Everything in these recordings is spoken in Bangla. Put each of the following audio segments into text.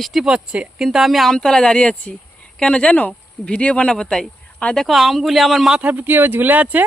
বৃষ্টি পড়ছে, কিন্তু আমি আমতলা দাঁড়িয়ে আছি। কেন জানো? ভিডিও বানাবো তাই। আর দেখো, আমগুলি আমার মাথার কীভাবে ঝুলে আছে,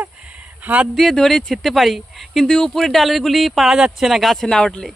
হাত দিয়ে ধরে ছিঁড়তে পারি, কিন্তু উপরের ডালেরগুলি পারা যাচ্ছে না গাছে না উঠলে।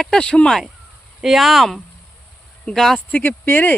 একটা সময় এই আম গাছ থেকে পেরে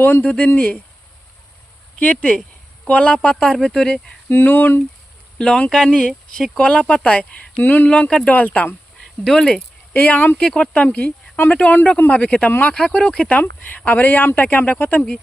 বন্ধুদের নিয়ে কেটে কলা পাতার ভেতরে নুন, লঙ্কা নিয়ে সেই কলা পাতায় নুন, লঙ্কা ডলতাম। ডলে এই আমকে করতাম কি? আমরা একটু অন্যরকমভাবে খেতাম, মাখা করেও খেতাম, আবার এই আমটাকে আমরা করতাম কি,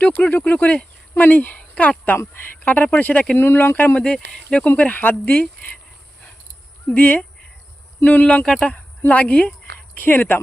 টুকরো টুকরো করে মানে কাটতাম। কাটার পরে সেটাকে নুন লঙ্কার মধ্যে এরকম করে হাত দিয়ে দিয়ে নুন লঙ্কাটা লাগিয়ে খেয়ে নিতাম।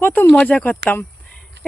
কত মজা করতাম।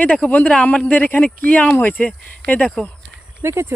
এই দেখো বন্ধুরা, আমাদের এখানে কী আম হয়েছে? এই দেখো, দেখেছ?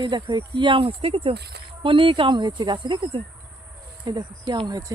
এই দেখো কী আম হয়েছে? দেখেছ? অনেক আম হয়েছে গাছে, দেখেছ? এই দেখো কী আম হয়েছে।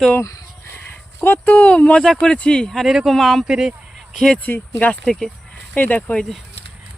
তো কত মজা করেছি। আর এরকম আম পেরে খেয়েছি গাছ থেকে। এই দেখো, এই যে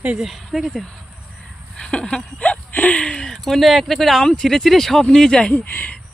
এই যে, দেখেছ? মনে একটা করে আম ছিঁড়ে ছিঁড়ে সব নিয়ে যাই।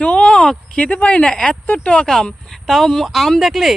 টক, খেতে পারি না, এত টক আম। তাও আম দেখলে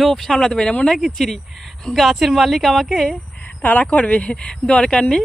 লোভ সামলাতে পারি না, মনে হয় কি চিরি গাছের মালিক আমাকে তাড়া করবে, দরকার নেই।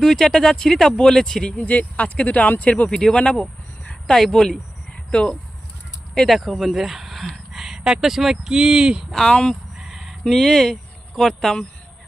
দুই চারটা যা ছিঁড়ি তা বলে ছিঁড়ি, যে আজকে দুটো আম ছেড়বো, ভিডিও বানাবো, তাই বলি। তো, এই দেখো বন্ধুরা একটা সময় কি আম নিয়ে করতাম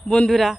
বন্ধুরা।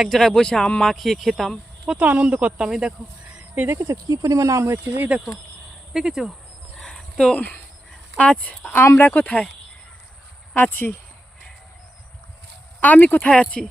এক জায়গায় বসে আম মাখিয়ে খেতাম। কত আনন্দ করতাম। এই দেখো, এই দেখেছ কী পরিমাণ আম হয়েছে? এই দেখো, দেখেছ? তো আজ আমরা কোথায় আছি? আমি কোথায় আছি?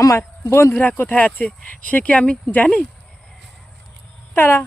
আমার বন্ধুরা কোথায় আছে? সে কি আমি জানি? তারা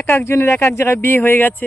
এক একজনের এক এক জায়গায় বিয়ে হয়ে গেছে।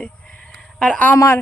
আর আমার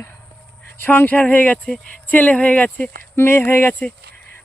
সংসার হয়ে গেছে, ছেলে হয়ে গেছে, মেয়ে হয়ে গেছে।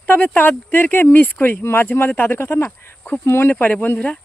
তবে তাদেরকে মিস করি, মাঝে মাঝে তাদের কথা না খুব মনে পড়ে বন্ধুরা।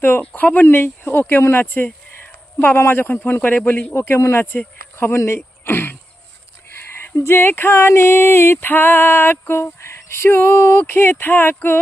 তো খবর নেই, ও কেমন আছে? বাবা মা যখন ফোন করে বলি, ও কেমন আছে? খবর নেই। যেখানে থাকো, সুখে থাকো,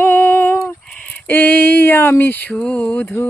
এই আমি শুধু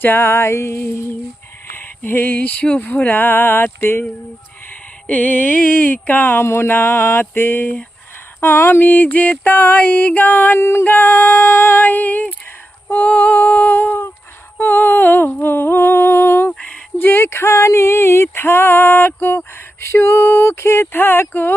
চাই। এই শুভ রাতে এই কামনাতে আমি যে তাই গান গাই। যেখানে থাকো সুখে থাকো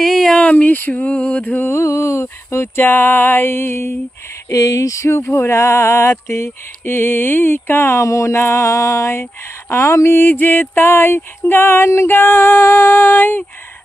এই আমি শুধু চাই এই শুভ রাতে এই কামনায় আমি যে তাই গান গাই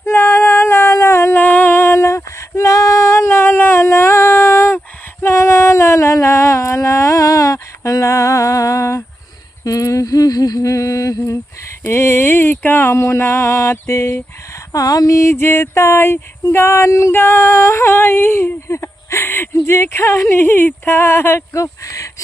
লা লা লা লা লা লা লা লা লা লা লা লা লা লা লা এই কামনাতে আমি যে তাই গান গাই যেখানেই থাকো,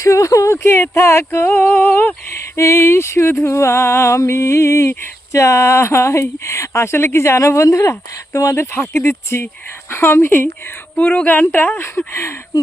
সুখে থাকো, এই শুধু আমি চাই। আসলে কি জানো বন্ধুরা? তোমাদের ফাঁকি দিচ্ছি। আমি পুরো গানটা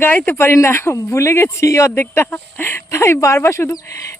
গাইতে পারি না, ভুলে গেছি অর্ধেকটা। তাই বারবার শুধু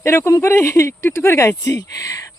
এরকম করে একটু একটু করে গাইছি।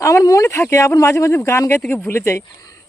আমার মনে থাকে, আবার মাঝে মাঝে গান গাইতে ভুলে যাই।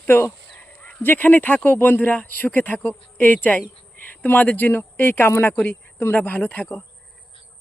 তো যেখানে থাকো বন্ধুরা, সুখে থাকো, এই চাই। তোমাদের জন্য এই কামনা করি। তোমরা ভালো থাকো।